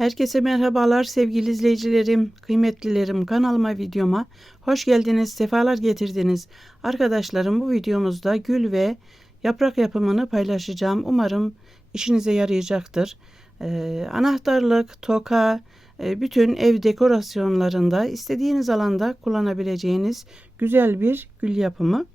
Herkese merhabalar sevgili izleyicilerim, kıymetlilerim kanalıma videoma hoş geldiniz, sefalar getirdiniz. Arkadaşlarım bu videomuzda gül ve yaprak yapımını paylaşacağım. Umarım işinize yarayacaktır. Ee, anahtarlık, toka, e, bütün ev dekorasyonlarında istediğiniz alanda kullanabileceğiniz güzel bir gül yapımı.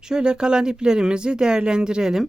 Şöyle kalan iplerimizi değerlendirelim.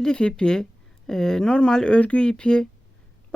Lif ipi, e, normal örgü ipi,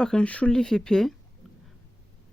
Bakın şu lif ipi.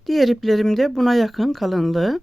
Diğer iplerim de buna yakın kalınlığı.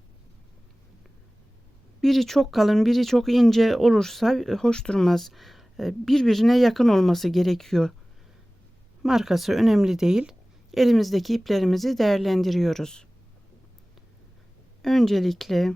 Biri çok kalın, biri çok ince olursa hoş durmaz. Ee, birbirine yakın olması gerekiyor. Markası önemli değil. Elimizdeki iplerimizi değerlendiriyoruz. Öncelikle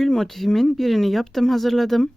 Gül motifimin birini yaptım hazırladım.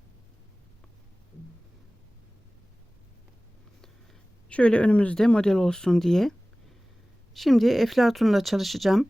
Şöyle önümüzde model olsun diye. Şimdi eflatunla çalışacağım.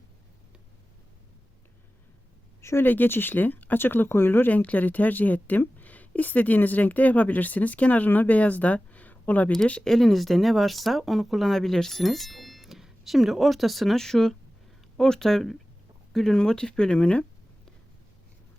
Şöyle geçişli, açıklı koyulu renkleri tercih ettim. İstediğiniz renkte yapabilirsiniz. Kenarını beyaz da olabilir. Elinizde ne varsa onu kullanabilirsiniz. Şimdi ortasını şu orta gülün motif bölümünü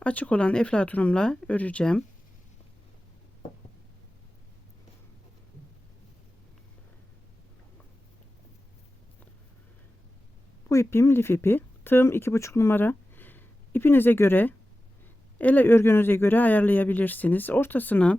açık olan eflatunumla öreceğim. Bu ipim lif ipi. Tığım 2,5 numara. İpinize göre ele örgünüze göre ayarlayabilirsiniz. Ortasına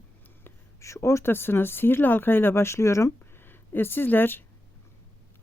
şu ortasını sihirli halkayla başlıyorum. E, sizler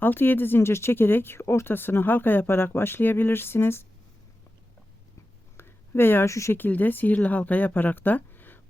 6-7 zincir çekerek ortasını halka yaparak başlayabilirsiniz veya şu şekilde sihirli halka yaparak da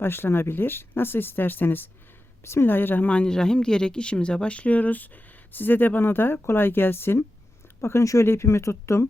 başlanabilir. Nasıl isterseniz. Bismillahirrahmanirrahim diyerek işimize başlıyoruz. Size de bana da kolay gelsin. Bakın şöyle ipimi tuttum.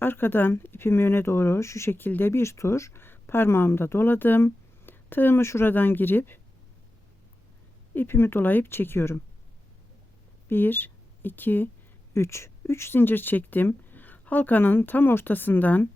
Arkadan ipimi öne doğru şu şekilde bir tur parmağımda doladım. Tığımı şuradan girip ipimi dolayıp çekiyorum. 1 2 3 3 zincir çektim. Halkanın tam ortasından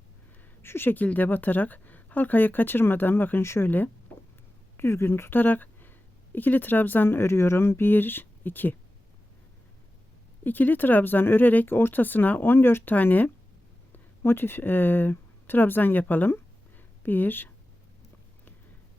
şu şekilde batarak halkayı kaçırmadan bakın şöyle düzgün tutarak ikili trabzan örüyorum. 1 2 ikili trabzan örerek ortasına 14 tane motif e, trabzan yapalım. 1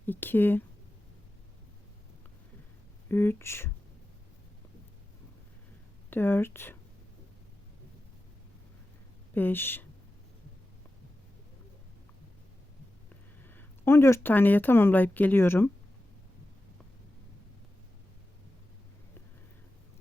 2 3 4 5 14 taneye tamamlayıp geliyorum.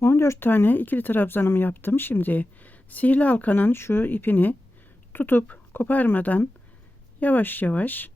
14 tane ikili trabzanımı yaptım. Şimdi sihirli halkanın şu ipini tutup koparmadan yavaş yavaş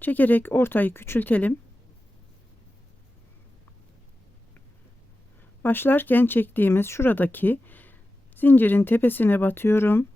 çekerek ortayı küçültelim. Başlarken çektiğimiz şuradaki zincirin tepesine batıyorum.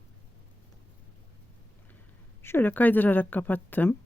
Şöyle kaydırarak kapattım.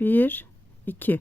1 2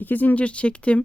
2 zincir çektim.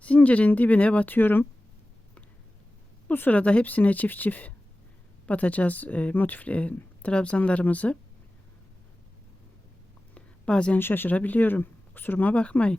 Zincirin dibine batıyorum. Bu sırada hepsine çift çift batacağız e, motifli e, trabzanlarımızı. Bazen şaşırabiliyorum. Kusuruma bakmayın.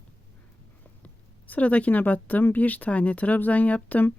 Sıradakine battım. Bir tane trabzan yaptım.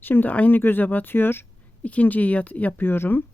Şimdi aynı göze batıyor. İkinciyi yapıyorum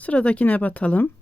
Sıradakine batalım.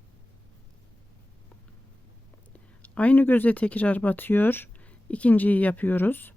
Aynı göze tekrar batıyor. İkinciyi yapıyoruz.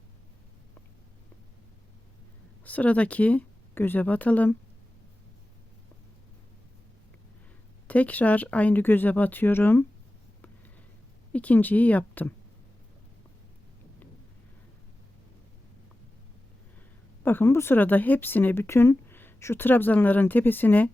Sıradaki göze batalım. Tekrar aynı göze batıyorum. İkinciyi yaptım. Bakın bu sırada hepsine bütün şu trabzanların tepesine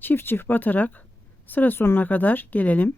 çift çift batarak sıra sonuna kadar gelelim.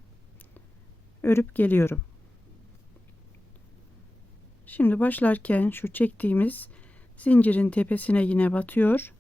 Örüp geliyorum. Şimdi başlarken şu çektiğimiz zincirin tepesine yine batıyor.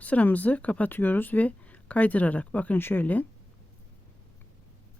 Sıramızı kapatıyoruz ve kaydırarak bakın şöyle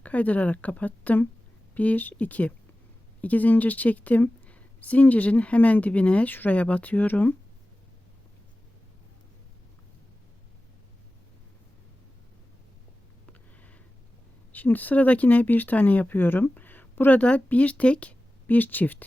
kaydırarak kapattım. 1 2 2 zincir çektim. Zincirin hemen dibine şuraya batıyorum. Şimdi sıradakine bir tane yapıyorum. Burada bir tek bir çift.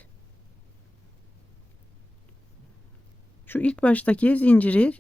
Şu ilk baştaki zinciri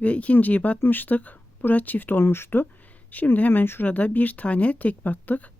ve ikinciyi batmıştık. Bura çift olmuştu. Şimdi hemen şurada bir tane tek battık.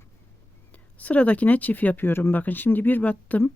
Sıradakine çift yapıyorum. Bakın şimdi bir battım.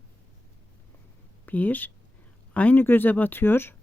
Bir. Aynı göze batıyor.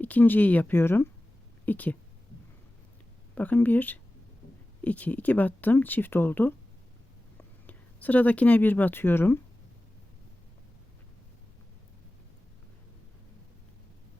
İkinciyi yapıyorum. 2. Bakın 1 2 2 battım çift oldu. Sıradakine bir batıyorum.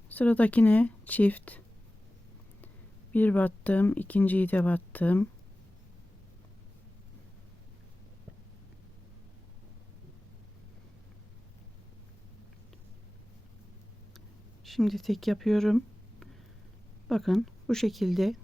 Sıradakine çift bir battım, ikinciyi de battım. Şimdi tek yapıyorum. Bakın bu şekilde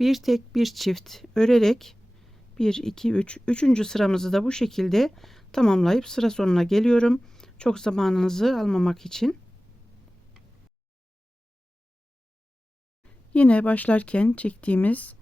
bir tek bir çift örerek 1 2 3 üçüncü sıramızı da bu şekilde tamamlayıp sıra sonuna geliyorum. Çok zamanınızı almamak için. Yine başlarken çektiğimiz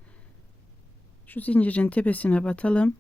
şu zincirin tepesine batalım.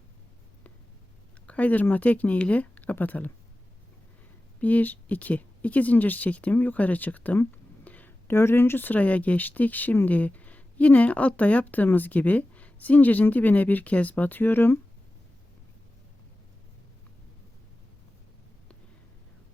Kaydırma tekniğiyle kapatalım. 1 2 2 zincir çektim, yukarı çıktım. Dördüncü sıraya geçtik. Şimdi yine altta yaptığımız gibi zincirin dibine bir kez batıyorum.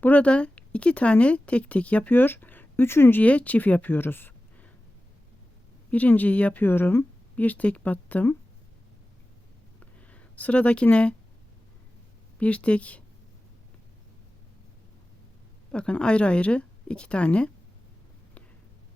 Burada iki tane tek tek yapıyor. Üçüncüye çift yapıyoruz. Birinciyi yapıyorum. Bir tek battım. Sıradakine bir tek bakın ayrı ayrı iki tane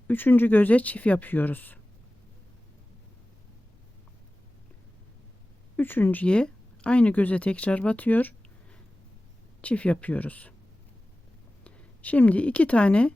üçüncü göze çift yapıyoruz. Üçüncüye aynı göze tekrar batıyor. Çift yapıyoruz. Şimdi iki tane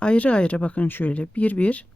ayrı ayrı bakın şöyle bir bir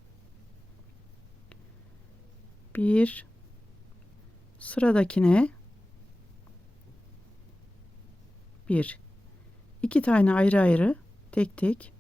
bir sıradakine bir iki tane ayrı ayrı tek tek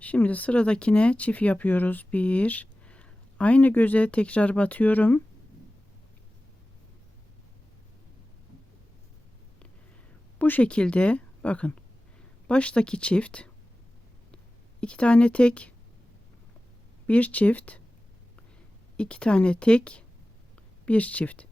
Şimdi sıradakine çift yapıyoruz. Bir. Aynı göze tekrar batıyorum. Bu şekilde bakın. Baştaki çift. iki tane tek. Bir çift. iki tane tek. Bir çift.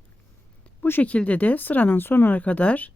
Bu şekilde de sıranın sonuna kadar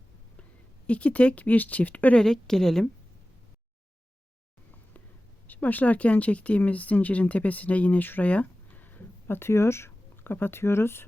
iki tek bir çift örerek gelelim. Başlarken çektiğimiz zincirin tepesine yine şuraya batıyor. Kapatıyoruz.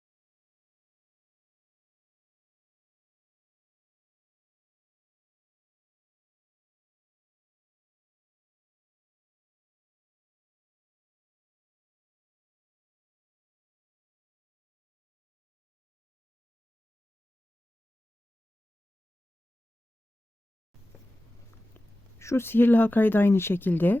Şu sihirli halkayı da aynı şekilde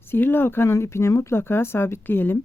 sihirli halkanın ipini mutlaka sabitleyelim.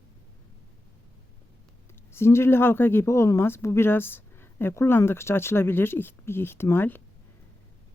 Zincirli halka gibi olmaz. Bu biraz e, kullandıkça açılabilir bir ihtimal.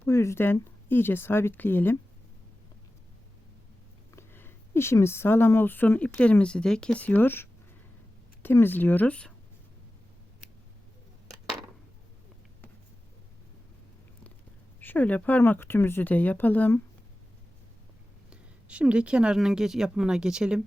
Bu yüzden iyice sabitleyelim. İşimiz sağlam olsun. İplerimizi de kesiyor. Temizliyoruz. Şöyle parmak ütümüzü de yapalım. Şimdi kenarının geç yapımına geçelim.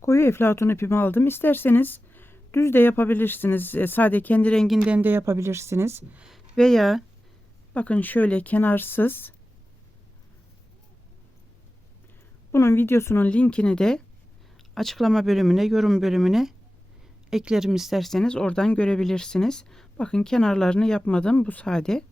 Koyu eflatun ipimi aldım. İsterseniz düz de yapabilirsiniz. E, sade kendi renginden de yapabilirsiniz. Veya bakın şöyle kenarsız. Bunun videosunun linkini de açıklama bölümüne, yorum bölümüne eklerim isterseniz oradan görebilirsiniz. Bakın kenarlarını yapmadım. Bu sade.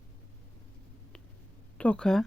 Toka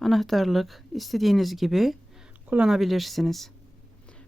anahtarlık istediğiniz gibi kullanabilirsiniz.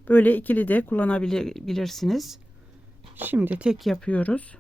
Böyle ikili de kullanabilirsiniz. Şimdi tek yapıyoruz.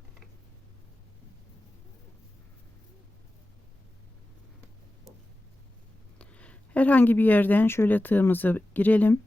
Herhangi bir yerden şöyle tığımızı girelim.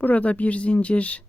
Burada bir zincir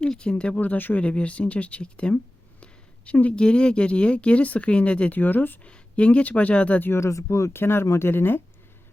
İlkinde burada şöyle bir zincir çektim. Şimdi geriye geriye geri sık iğne de diyoruz. Yengeç bacağı da diyoruz bu kenar modeline.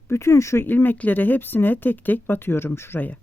Bütün şu ilmekleri hepsine tek tek batıyorum şuraya.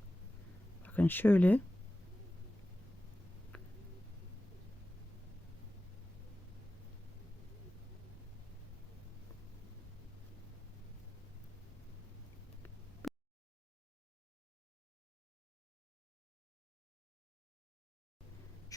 Bakın şöyle.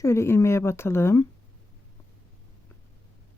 Şöyle ilmeğe batalım.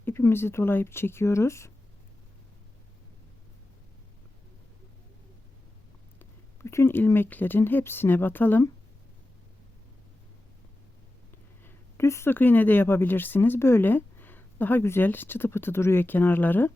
İpimizi dolayıp çekiyoruz. Bütün ilmeklerin hepsine batalım. Düz sık iğne de yapabilirsiniz. Böyle daha güzel çıtı pıtı duruyor kenarları.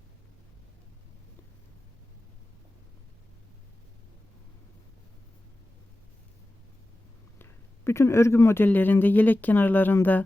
Bütün örgü modellerinde, yelek kenarlarında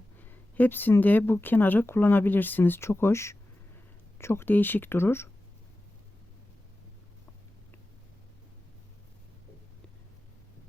hepsinde bu kenarı kullanabilirsiniz. Çok hoş. Çok değişik durur.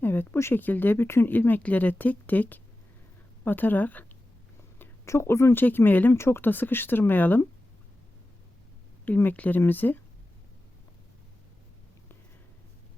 Evet bu şekilde bütün ilmeklere tek tek batarak çok uzun çekmeyelim. Çok da sıkıştırmayalım ilmeklerimizi.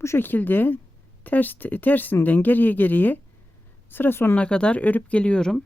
Bu şekilde ters tersinden geriye geriye Sıra sonuna kadar örüp geliyorum.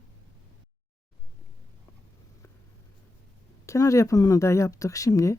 Kenar yapımını da yaptık. Şimdi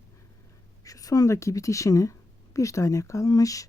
şu sondaki bitişini bir tane kalmış.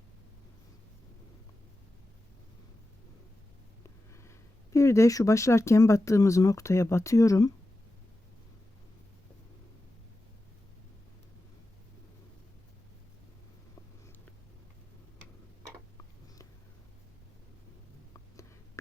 Bir de şu başlarken battığımız noktaya batıyorum.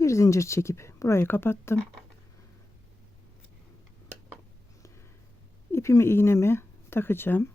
Bir zincir çekip burayı kapattım. İpimi iğneme takacağım.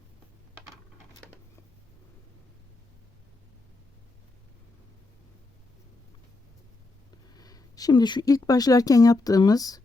Şimdi şu ilk başlarken yaptığımız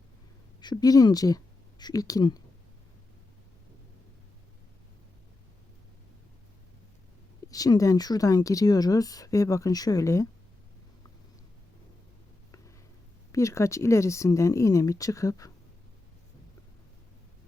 şu birinci şu ilkin içinden şuradan giriyoruz ve bakın şöyle birkaç ilerisinden iğnemi çıkıp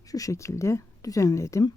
şu şekilde düzenledim.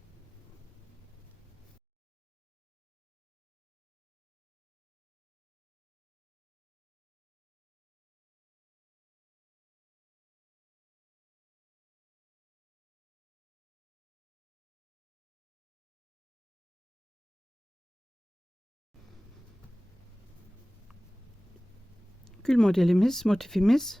Gül modelimiz, motifimiz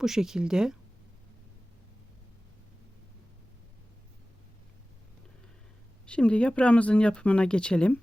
bu şekilde. Şimdi yaprağımızın yapımına geçelim.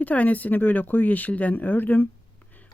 Bir tanesini böyle koyu yeşilden ördüm.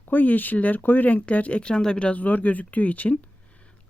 Koyu yeşiller, koyu renkler ekranda biraz zor gözüktüğü için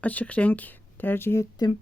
açık renk tercih ettim.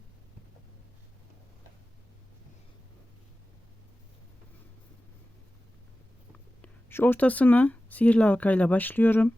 Şu ortasını sihirli halkayla başlıyorum.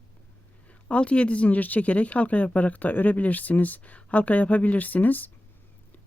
6-7 zincir çekerek halka yaparak da örebilirsiniz. Halka yapabilirsiniz.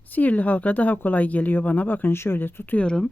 Sihirli halka daha kolay geliyor bana. Bakın şöyle tutuyorum.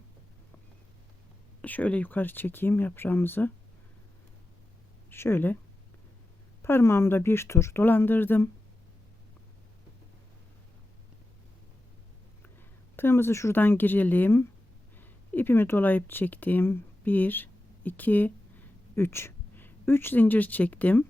Şöyle yukarı çekeyim yaprağımızı. Şöyle parmağımda bir tur dolandırdım. Tığımızı şuradan girelim. İpimi dolayıp çektim. 1 2 3 3 zincir çektim.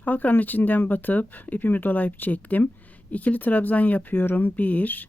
Halkanın içinden batıp ipimi dolayıp çektim. İkili trabzan yapıyorum. 1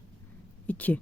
2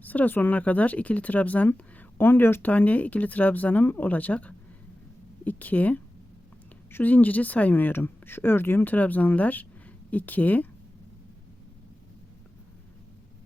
sıra sonuna kadar ikili trabzan. 14 tane ikili trabzanım olacak. 2 Şu zinciri saymıyorum. Şu ördüğüm trabzanlar. 2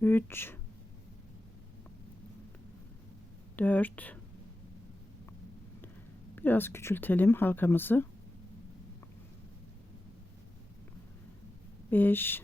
3 4 Biraz küçültelim halkamızı. 5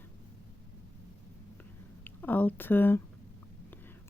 6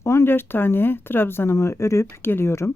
14 tane trabzanımı örüp geliyorum.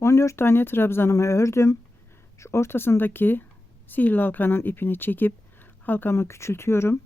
14 tane trabzanımı ördüm. Şu ortasındaki sihirli halkanın ipini çekip halkamı küçültüyorum.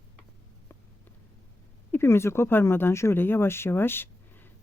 İpimizi koparmadan şöyle yavaş yavaş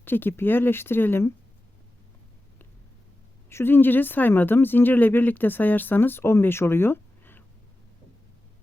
çekip yerleştirelim. Şu zinciri saymadım. Zincirle birlikte sayarsanız 15 oluyor.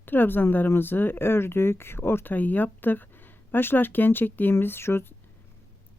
Trabzanlarımızı ördük, ortayı yaptık. Başlarken çektiğimiz şu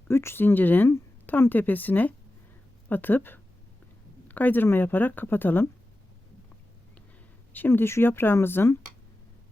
3 zincirin tam tepesine batıp kaydırma yaparak kapatalım. Şimdi şu yaprağımızın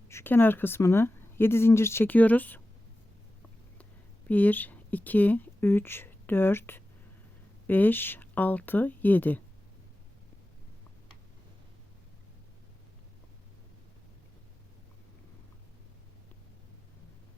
şu kenar kısmını 7 zincir çekiyoruz. 1 2 3 4 5 6 7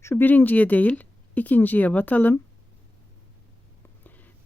Şu birinciye değil, ikinciye batalım.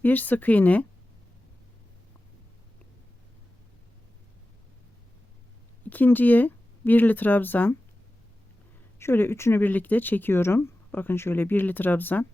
Bir sık iğne. İkinciye birli trabzan. Şöyle üçünü birlikte çekiyorum. Bakın şöyle birli trabzan.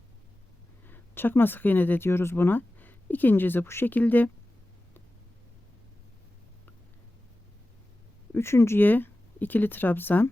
Çakma sık iğne de diyoruz buna. İkincisi bu şekilde. Üçüncüye ikili trabzan.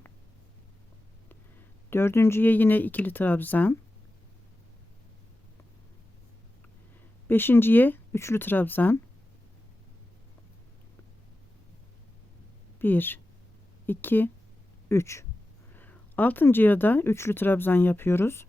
Dördüncüye yine ikili trabzan. Beşinciye üçlü trabzan. Bir, iki, üç. Altıncıya da üçlü trabzan yapıyoruz.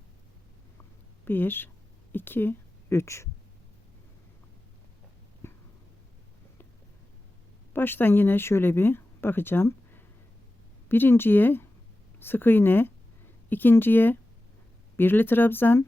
Bir, iki, üç. Baştan yine şöyle bir bakacağım. Birinciye sık iğne, ikinciye birli trabzan,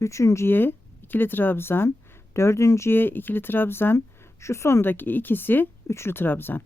üçüncüye ikili trabzan, dördüncüye ikili trabzan, şu sondaki ikisi üçlü trabzan.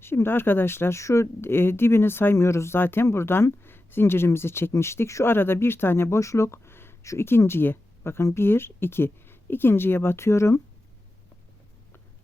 Şimdi arkadaşlar şu e, dibini saymıyoruz zaten buradan zincirimizi çekmiştik. Şu arada bir tane boşluk şu ikinciye bakın bir iki ikinciye batıyorum.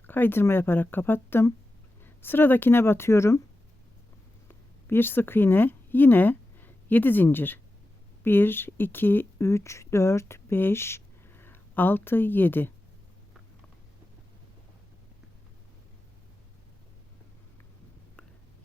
Kaydırma yaparak kapattım. Sıradakine batıyorum. Bir sık iğne yine 7 zincir. 1 2 3 4 5 6 7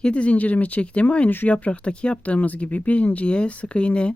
7 zincirimi çektim. Aynı şu yapraktaki yaptığımız gibi birinciye sık iğne,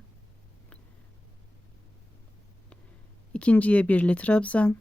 ikinciye birli trabzan,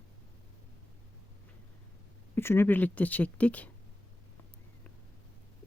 üçünü birlikte çektik.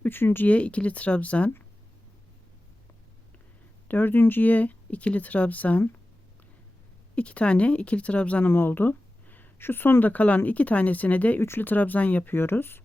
Üçüncüye ikili trabzan, dördüncüye ikili trabzan, iki tane ikili trabzanım oldu. Şu sonda kalan iki tanesine de üçlü trabzan yapıyoruz.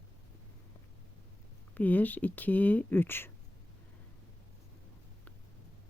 1 2 3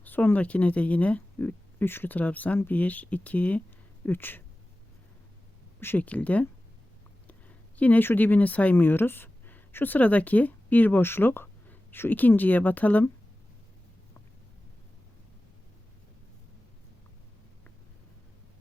sondakine de yine üçlü trabzan. 1 2 3 bu şekilde. Yine şu dibini saymıyoruz. Şu sıradaki bir boşluk. Şu ikinciye batalım.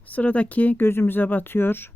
Sıradaki gözümüze batıyor.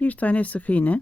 Bir tane sık iğne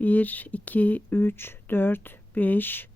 1 2 3 4 5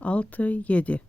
6 7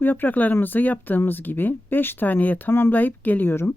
Bu yapraklarımızı yaptığımız gibi 5 taneye tamamlayıp geliyorum.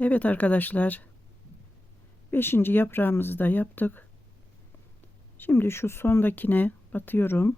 Evet arkadaşlar. 5. yaprağımızı da yaptık. Şimdi şu sondakine batıyorum.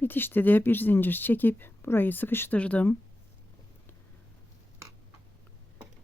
Bitişte de bir zincir çekip burayı sıkıştırdım.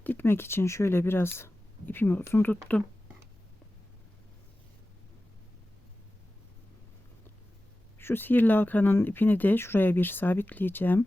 Dikmek için şöyle biraz ipimi uzun tuttum. Şu sihirli halkanın ipini de şuraya bir sabitleyeceğim.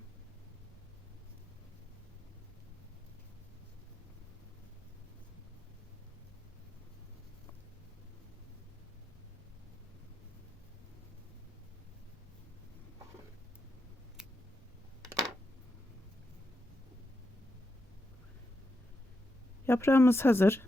Yaprağımız hazır.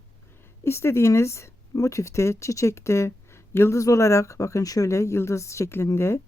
İstediğiniz motifte, çiçekte, yıldız olarak bakın şöyle yıldız şeklinde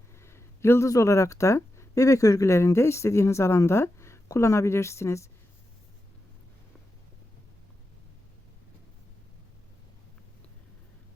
yıldız olarak da bebek örgülerinde istediğiniz alanda kullanabilirsiniz.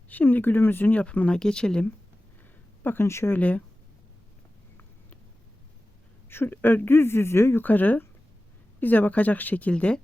Şimdi gülümüzün yapımına geçelim. Bakın şöyle şu düz yüzü yukarı bize bakacak şekilde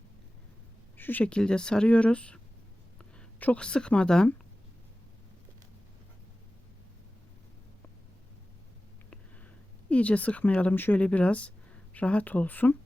şu şekilde sarıyoruz. Çok sıkmadan iyice sıkmayalım. Şöyle biraz rahat olsun.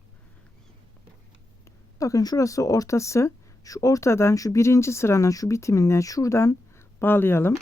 Bakın şurası ortası. Şu ortadan şu birinci sıranın şu bitiminden şuradan bağlayalım.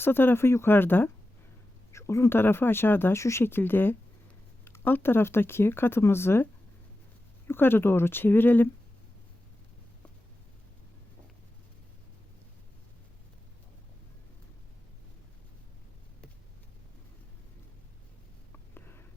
Kısa tarafı yukarıda. Şu uzun tarafı aşağıda. Şu şekilde alt taraftaki katımızı yukarı doğru çevirelim.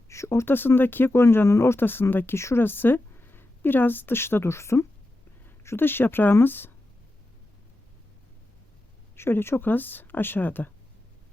Şu ortasındaki goncanın ortasındaki şurası biraz dışta dursun. Şu dış yaprağımız Şöyle çok az aşağıda.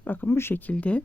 Bakın bu şekilde.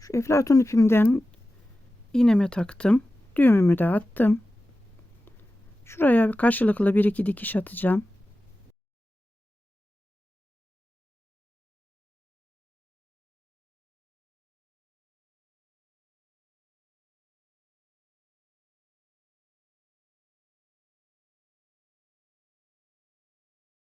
Şu eflatun ipimden iğneme taktım. Düğümümü de attım. Şuraya karşılıklı bir iki dikiş atacağım.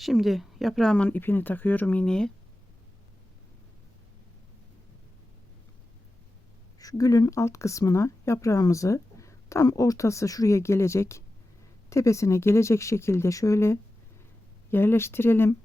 Şimdi yaprağımın ipini takıyorum iğneye. Şu gülün alt kısmına yaprağımızı tam ortası şuraya gelecek tepesine gelecek şekilde şöyle yerleştirelim.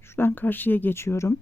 Şuradan karşıya geçiyorum.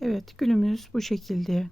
Evet gülümüz bu şekilde.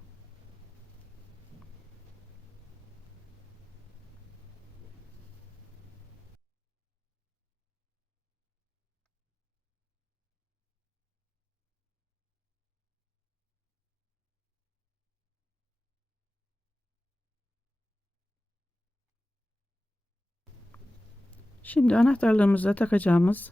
Şimdi anahtarlığımıza takacağımız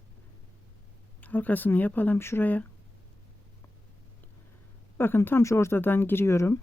halkasını yapalım şuraya. Bakın tam şu ortadan giriyorum.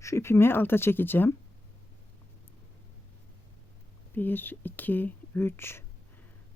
Şu ipimi alta çekeceğim. 1 2 3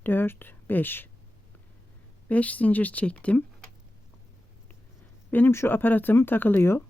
4 5 5 zincir çektim. Benim şu aparatım takılıyor.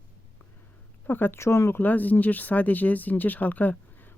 Fakat çoğunlukla zincir sadece zincir halka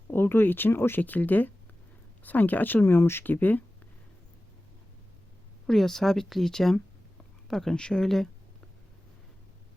olduğu için o şekilde sanki açılmıyormuş gibi buraya sabitleyeceğim. Bakın şöyle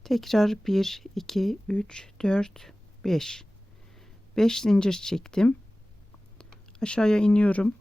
tekrar 1 2 3 4 5 5 zincir çektim. Aşağıya iniyorum.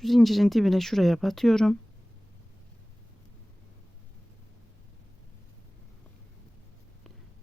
Şu zincirin dibine şuraya batıyorum.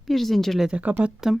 Bir zincirle de kapattım.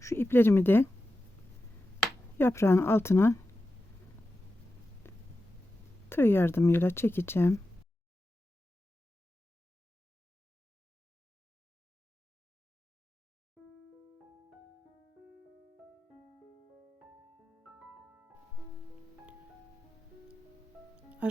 Şu iplerimi de yaprağın altına tığ yardımıyla çekeceğim.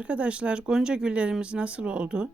Arkadaşlar gonca güllerimiz nasıl oldu?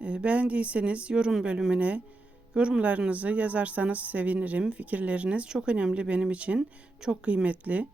Ee, Beğendiyseniz yorum bölümüne yorumlarınızı yazarsanız sevinirim. Fikirleriniz çok önemli benim için. Çok kıymetli.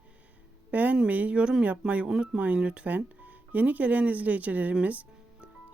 Beğenmeyi, yorum yapmayı unutmayın lütfen. Yeni gelen izleyicilerimiz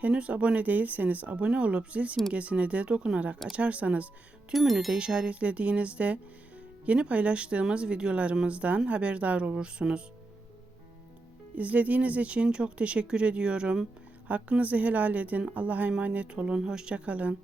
henüz abone değilseniz abone olup zil simgesine de dokunarak açarsanız tümünü de işaretlediğinizde yeni paylaştığımız videolarımızdan haberdar olursunuz. İzlediğiniz için çok teşekkür ediyorum. Hakkınızı helal edin. Allah'a emanet olun. Hoşçakalın.